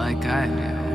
like I do.